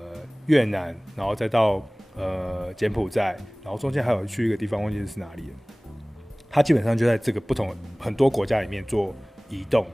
越南，然后再到呃柬埔寨，然后中间还有去一个地方，忘记是哪里了。他基本上就在这个不同很多国家里面做移动，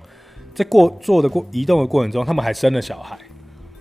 在过做的过移动的过程中，他们还生了小孩，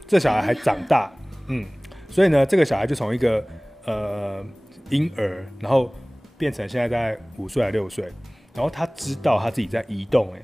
这小孩还长大，嗯，所以呢，这个小孩就从一个呃婴儿，然后变成现在在五岁还六岁，然后他知道他自己在移动，哎，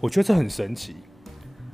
我觉得这很神奇。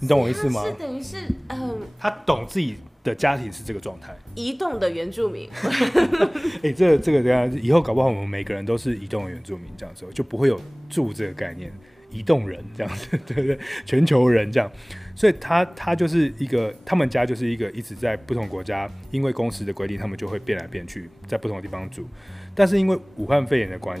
你懂我意思吗？是等于是，嗯，他懂自己的家庭是这个状态，移动的原住民。哎、欸，这个这个这样，以后搞不好我们每个人都是移动的原住民，这样子就不会有住这个概念，移动人这样子，对不对？全球人这样，所以他他就是一个，他们家就是一个一直在不同国家，因为公司的规定，他们就会变来变去，在不同的地方住。但是因为武汉肺炎的关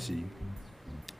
系，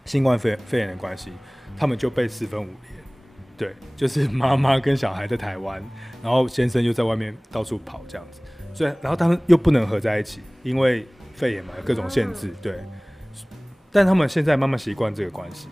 新冠肺肺炎的关系，他们就被四分五裂。对，就是妈妈跟小孩在台湾，然后先生又在外面到处跑这样子，所以然后他们又不能合在一起，因为肺炎嘛，有各种限制。对，但他们现在慢慢习惯这个关系，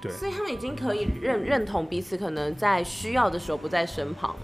对，所以他们已经可以认认同彼此，可能在需要的时候不在身旁。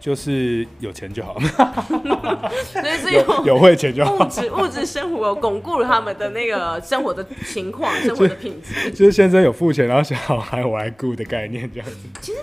就是有钱就好，所以是有有会钱就好。物质物质生活巩固了他们的那个生活的情况，生活的品质。就是先生有付钱，然后小孩我来顾的概念这样子。其实。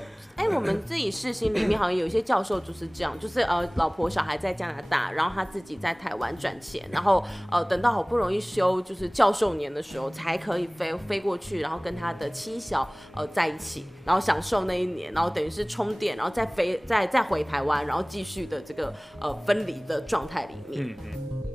我们自己世新里面好像有一些教授就是这样，就是呃，老婆小孩在加拿大，然后他自己在台湾赚钱，然后呃，等到好不容易休就是教授年的时候，才可以飞飞过去，然后跟他的妻小呃在一起，然后享受那一年，然后等于是充电，然后再飞再再回台湾，然后继续的这个呃分离的状态里面。嗯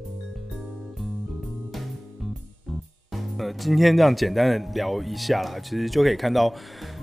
呃，今天这样简单的聊一下啦，其实就可以看到。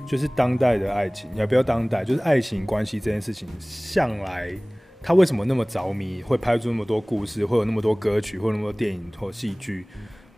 就是当代的爱情，也不要当代，就是爱情关系这件事情，向来他为什么那么着迷，会拍出那么多故事，会有那么多歌曲，或那么多电影或戏剧，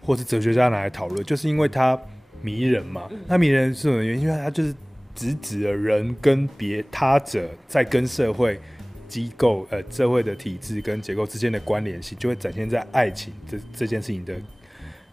或是哲学家拿来讨论，就是因为他迷人嘛。嗯、那迷人是什么原因？因为它就是直指了人跟别他者在跟社会机构、呃社会的体制跟结构之间的关联性，就会展现在爱情这这件事情的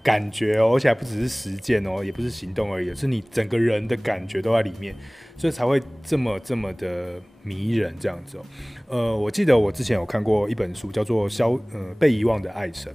感觉哦，而且还不只是实践哦，也不是行动而已，是你整个人的感觉都在里面，所以才会这么这么的迷人这样子哦。呃，我记得我之前有看过一本书，叫做《消呃被遗忘的爱神》，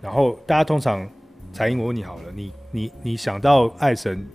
然后大家通常，才英，我问你好了，你你你想到爱神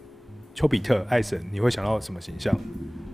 丘比特爱神，你会想到什么形象？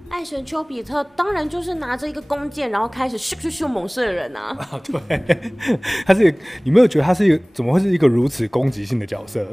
爱神丘比特当然就是拿着一个弓箭，然后开始咻咻咻猛射人啊！啊，对，他是，你没有觉得他是一个怎么会是一个如此攻击性的角色？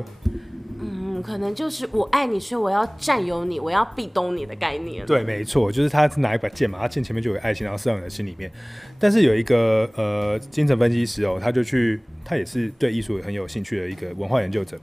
嗯，可能就是我爱你，所以我要占有你，我要壁咚你的概念。对，没错，就是他是拿一把剑嘛，他剑前面就有爱心，然后射到你的心里面。但是有一个呃精神分析师哦，他就去，他也是对艺术很有兴趣的一个文化研究者，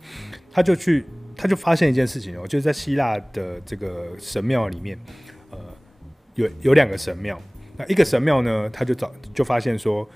他就去，他就发现一件事情哦，就是在希腊的这个神庙里面。有有两个神庙，那一个神庙呢，他就找就发现说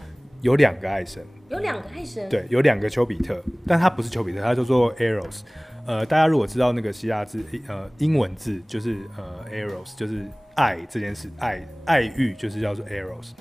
有两个爱神，有两个爱神，对，有两个丘比特，但他不是丘比特，他叫做 Eros。呃，大家如果知道那个希腊字，呃，英文字就是呃 Eros，就是爱这件事，爱爱欲就是叫做 Eros。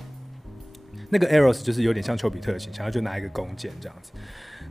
那个 Eros 就是有点像丘比特的形象，他就拿一个弓箭这样子。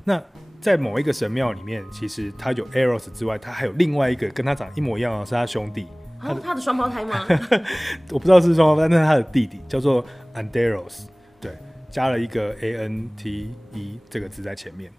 那在某一个神庙里面，其实他有 Eros 之外，他还有另外一个跟他长一模一样的是他兄弟。他的他的双胞胎吗？我不知道是双胞胎，但是他的弟弟叫做 Anderos，对，加了一个 A N T E 这个字在前面。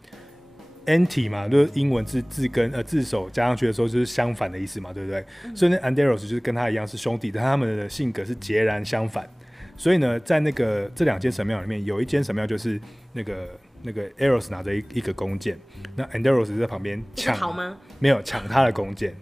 Anti 嘛，就是英文字字根呃字首加上去的时候就是相反的意思嘛，对不对？嗯、所以那，Anderos 就是跟他一样是兄弟，但他们的性格是截然相反。所以呢，在那个这两间神庙里面，有一间神庙就是那个那个 Eros 拿着一一个弓箭，那 Anderos 在旁边抢吗？没有抢他的弓箭，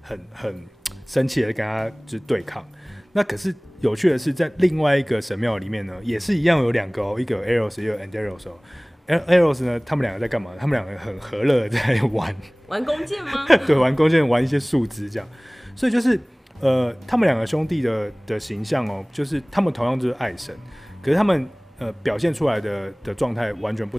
很很。生气的跟他就是对抗，那可是有趣的是，在另外一个神庙里面呢，也是一样有两个哦，一个有 Eros，一个有 Anteros 哦。Eros 呢，他们两个在干嘛？他们两个很和乐在玩玩弓箭吗？对，玩弓箭，玩一些树枝这样。所以就是呃，他们两个兄弟的的形象哦，就是他们同样就是爱神，可是他们呃表现出来的的状态完全不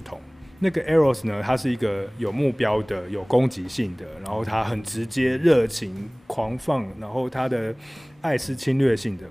同。那个 Eros 呢，他是一个有目标的、有攻击性的，然后他很直接、热情、狂放，然后他的爱是侵略性的。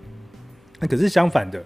那可是相反的，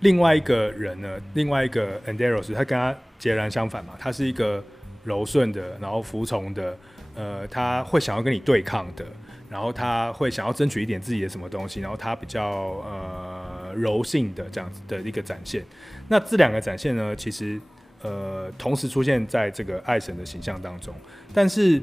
另外一个人呢，另外一个 Anderos，他跟他截然相反嘛，他是一个柔顺的，然后服从的，呃，他会想要跟你对抗的，然后他会想要争取一点自己的什么东西，然后他比较呃柔性的这样子的一个展现。那这两个展现呢，其实。呃，同时出现在这个爱神的形象当中，但是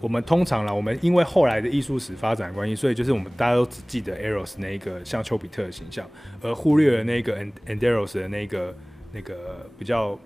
我们通常啦，我们因为后来的艺术史发展关系，所以就是我们大家都只记得 Eros 那一个像丘比特的形象，而忽略了那个 Anderos 的那个那个比较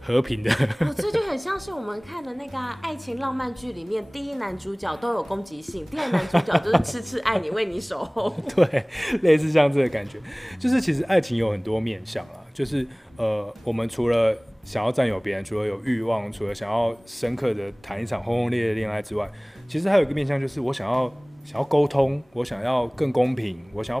和平的。哦，这就很像是我们看的那个爱情浪漫剧里面，第一男主角都有攻击性，第二男主角就是痴痴爱你，为你守候。对，类似像这个感觉，就是其实爱情有很多面向啦，就是。呃，我们除了想要占有别人，除了有欲望，除了想要深刻的谈一场轰轰烈烈的恋爱之外，其实还有一个面向，就是我想要想要沟通，我想要更公平，我想要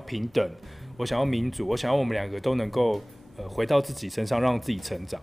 平等，我想要民主，我想要我们两个都能够呃回到自己身上，让自己成长。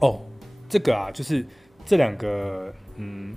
哦，这个啊，就是这两个，嗯，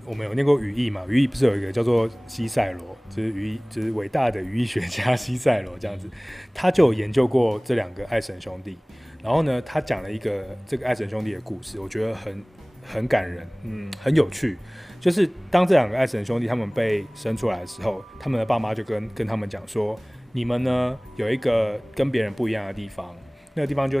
我们有念过语义嘛？语义不是有一个叫做西塞罗，就是语义，就是伟大的语义学家西塞罗这样子，他就有研究过这两个爱神兄弟。然后呢，他讲了一个这个爱神兄弟的故事，我觉得很很感人，嗯，很有趣。就是当这两个爱神兄弟他们被生出来的时候，他们的爸妈就跟跟他们讲说：“你们呢有一个跟别人不一样的地方，那个地方就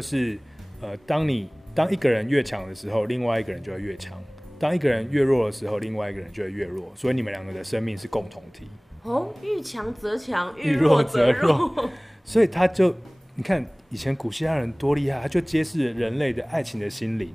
是，呃，当你当一个人越强的时候，另外一个人就会越强；当一个人越弱的时候，另外一个人就会越弱。所以你们两个的生命是共同体。哦，遇强则强，遇弱则弱。所以他就你看。”以前古希腊人多厉害，他就揭示人类的爱情的心灵。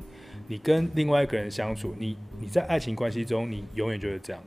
你跟另外一个人相处，你你在爱情关系中，你永远就是这样，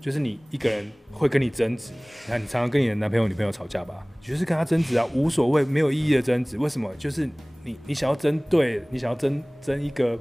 就是你一个人会跟你争执。你看，你常常跟你的男朋友、女朋友吵架吧，就是跟他争执啊，无所谓，没有意义的争执。为什么？就是你你想要争对，你想要争争一个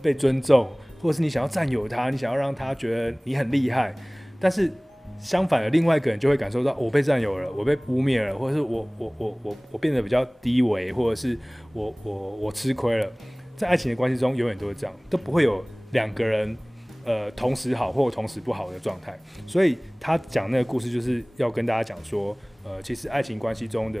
被尊重，或者是你想要占有他，你想要让他觉得你很厉害，但是。相反的，另外一个人就会感受到我被占有了，我被污蔑了，或者是我我我我我变得比较低微，或者是我我我吃亏了。在爱情的关系中，永远都是这样，都不会有两个人呃同时好或同时不好的状态。所以他讲那个故事就是要跟大家讲说，呃，其实爱情关系中的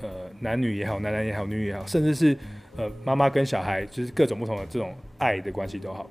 呃男女也好，男男也好，女女也好，甚至是呃妈妈跟小孩，就是各种不同的这种爱的关系都好，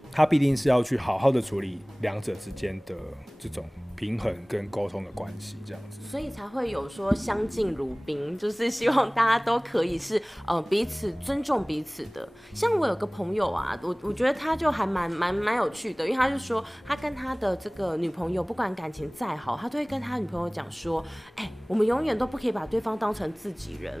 他必定是要去好好的处理两者之间的这种。平衡跟沟通的关系，这样子，所以才会有说相敬如宾，就是希望大家都可以是呃彼此尊重彼此的。像我有个朋友啊，我我觉得他就还蛮蛮蛮有趣的，因为他就说他跟他的这个女朋友，不管感情再好，他都会跟他女朋友讲说，哎、我们永远都不可以把对方当成自己人。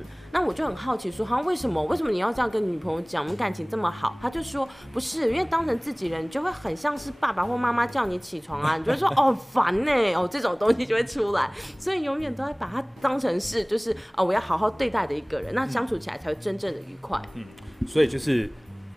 那我就很好奇说，好像为什么？为什么你要这样跟女朋友讲？我们感情这么好？他就说不是，因为当成自己人，就会很像是爸爸或妈妈叫你起床啊，你就会说哦烦。哦，这种东西就会出来，所以永远都会把它当成是，就是哦，我要好好对待的一个人，那相处起来才会真正的愉快。嗯，所以就是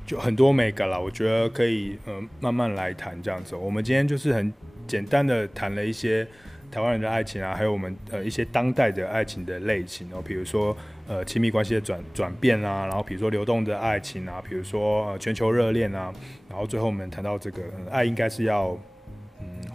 就很多美感啦，我觉得可以嗯、呃、慢慢来谈这样子。我们今天就是很简单的谈了一些台湾人的爱情啊，还有我们呃一些当代的爱情的类型哦，比如说呃亲密关系的转转变啊，然后比如说流动的爱情啊，比如说呃全球热恋啊，然后最后我们谈到这个、呃、爱应该是要。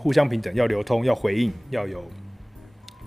互相平等，要流通，要回应，要有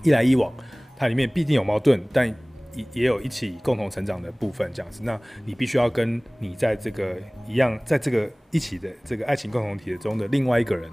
一来一往。它里面必定有矛盾，但也也有一起共同成长的部分。这样子，那你必须要跟你在这个一样，在这个一起的这个爱情共同体中的另外一个人，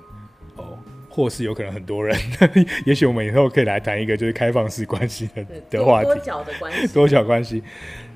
哦，或是有可能很多人。也许我们以后可以来谈一个就是开放式关系的的话题，多角的关系，多角关系。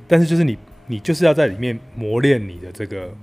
但是就是你，你就是要在里面磨练你的这个。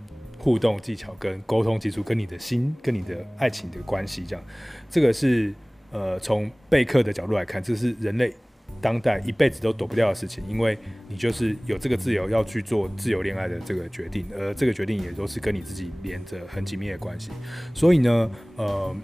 互动技巧跟沟通技术，跟你的心、跟你的爱情的关系，这样，这个是呃，从备课的角度来看，这是人类当代一辈子都躲不掉的事情，因为你就是有这个自由要去做自由恋爱的这个决定，而这个决定也都是跟你自己连着很紧密的关系。所以呢，呃，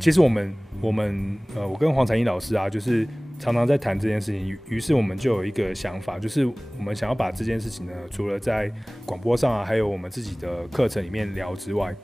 其实我们我们呃，我跟黄彩英老师啊，就是。常常在谈这件事情，于是我们就有一个想法，就是我们想要把这件事情呢，除了在广播上啊，还有我们自己的课程里面聊之外，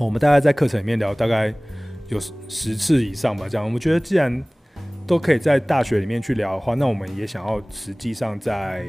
我们大概在课程里面聊大概有十次以上吧。这样，我们觉得既然都可以在大学里面去聊的话，那我们也想要实际上在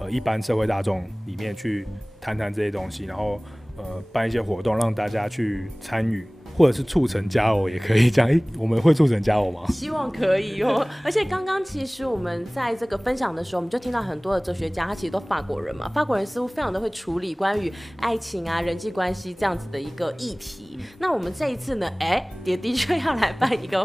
呃一般社会大众里面去谈谈这些东西，然后呃办一些活动，让大家去参与。或者是促成加偶也可以这样，诶、欸，我们会促成加偶吗？希望可以哦。而且刚刚其实我们在这个分享的时候，我们就听到很多的哲学家，他其实都法国人嘛。法国人似乎非常的会处理关于爱情啊、人际关系这样子的一个议题。那我们这一次呢，哎、欸，也的确要来办一个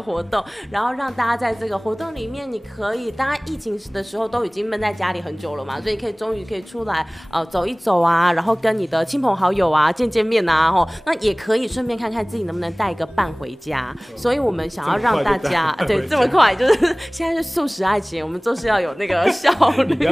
活动，然后让大家在这个活动里面，你可以，大家疫情的时候都已经闷在家里很久了嘛，所以可以终于可以出来呃走一走啊，然后跟你的亲朋好友啊见见面啊，吼，那也可以顺便看看自己能不能。带一个伴回家，所以我们想要让大家 对这么快，就是 现在是素食爱情，我们就是要有那个效率。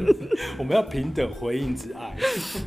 我们要平等回应之爱，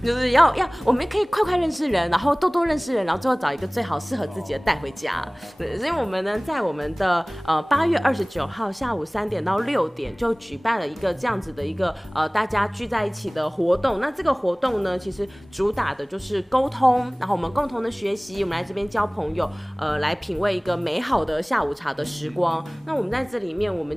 就是要要我们可以快快认识人，然后多多认识人，然后最后找一个最好适合自己的带回家。对，所以我们呢，在我们的呃八月二十九号下午三点到六点就举办了一个这样子的一个呃大家聚在一起的活动。那这个活动呢，其实主打的就是沟通，然后我们共同的学习，我们来这边交朋友，呃，来品味一个美好的下午茶的时光。那我们在这里面，我们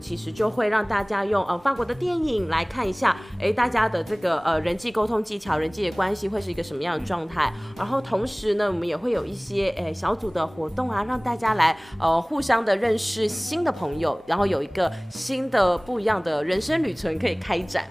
其实就会让大家用呃法国的电影来看一下，哎，大家的这个呃人际沟通技巧、人际的关系会是一个什么样的状态。然后同时呢，我们也会有一些哎小组的活动啊，让大家来呃互相的认识新的朋友，然后有一个新的不一样的人生旅程可以开展。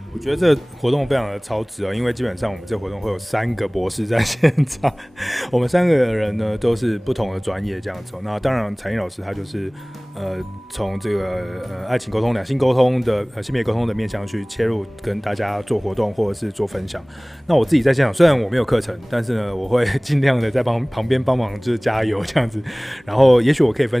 我觉得这个活动非常的超值啊，因为基本上我们这活动会有三个博士在现场，我们三个人呢都是不同的专业这样子。那当然，彩英老师他就是呃从这个呃爱情沟通、两性沟通的呃性别沟通的面向去切入，跟大家做活动或者是做分享。那我自己在现场，虽然我没有课程，但是呢，我会尽量的在帮 旁边帮忙就是加油这样子。然后也许我可以分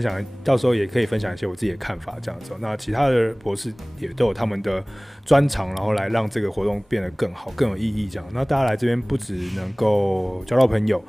享，到时候也可以分享一些我自己的看法这样子。那其他的博士也都有他们的专长。然后来让这个活动变得更好、更有意义，这样。那大家来这边不只能够交到朋友，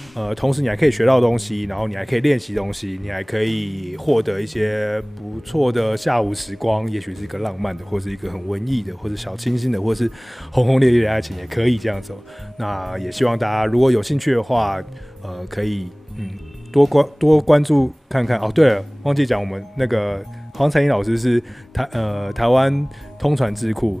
呃，同时你还可以学到东西，然后你还可以练习东西，你还可以获得一些不错的下午时光，也许是一个浪漫的，或是一个很文艺的，或者小清新的，或是轰轰烈烈的爱情，也可以这样走。那也希望大家如果有兴趣的话，呃，可以嗯多关多关注看看。哦，对了，忘记讲我们那个。黄彩英老师是台呃台湾通传智库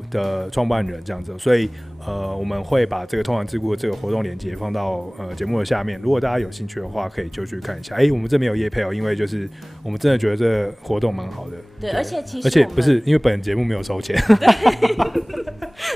的创办人，这样子，所以呃，我们会把这个通传智库的这个活动链接放到呃节目的下面。如果大家有兴趣的话，可以就去看一下。哎、欸，我们这边有夜配哦，因为就是我们真的觉得这个活动蛮好的。对，对而且其实而且不是因为本节目没有收钱。对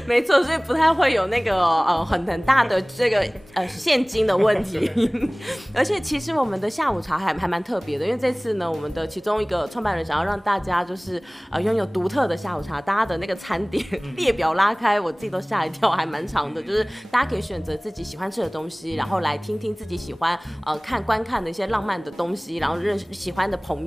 没错，所以不太会有那个呃很很大的这个呃现金的问题。而且其实我们的下午茶还还蛮特别的，因为这次呢，我们的其中一个创办人想要让大家就是呃拥有独特的下午茶，大家的那个餐点列表拉开，我自己都吓一跳，还蛮长的。就是大家可以选择自己喜欢吃的东西，然后来听听自己喜欢呃看观看的一些浪漫的东西，然后认识喜欢的朋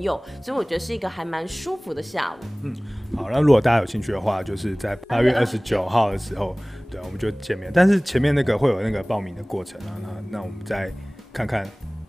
友，所以我觉得是一个还蛮舒服的下午。嗯。好，那如果大家有兴趣的话，就是在八月二十九号的时候，对，我们就见面。但是前面那个会有那个报名的过程啊，那那我们再看看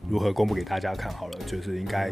如何公布给大家看好了。就是应该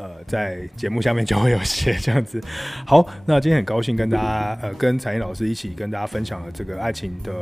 呃在节目下面就会有写这样子。好，那今天很高兴跟大家呃跟彩英老师一起跟大家分享了这个爱情的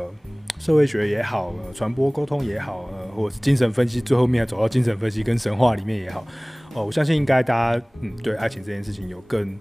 社会学也好，呃、传播沟通也好，呃或者是精神分析，最后面走到精神分析跟神话里面也好，哦、我相信应该大家嗯对爱情这件事情有更。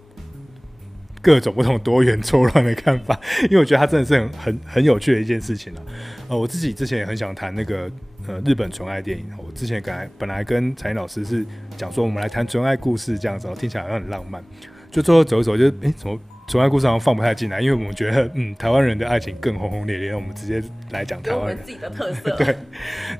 各种不同多元错乱的看法，因为我觉得它真的是很很很有趣的一件事情了。呃，我自己之前也很想谈那个呃日本纯爱电影。我之前本来本来跟采妮老师是讲说，我们来谈纯爱故事这样子，听起来好像很浪漫。就最后走一走，就诶、欸，怎么纯爱故事好像放不太进来？因为我们觉得，嗯，台湾人的爱情更轰轰烈烈，我们直接来讲台湾人自己的特色。对，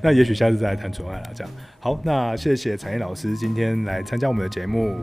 那也许下次再来谈纯爱了。这样好，那谢谢采妮老师今天来参加我们的节目。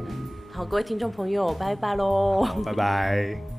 好，各位听众朋友，拜拜喽！拜拜。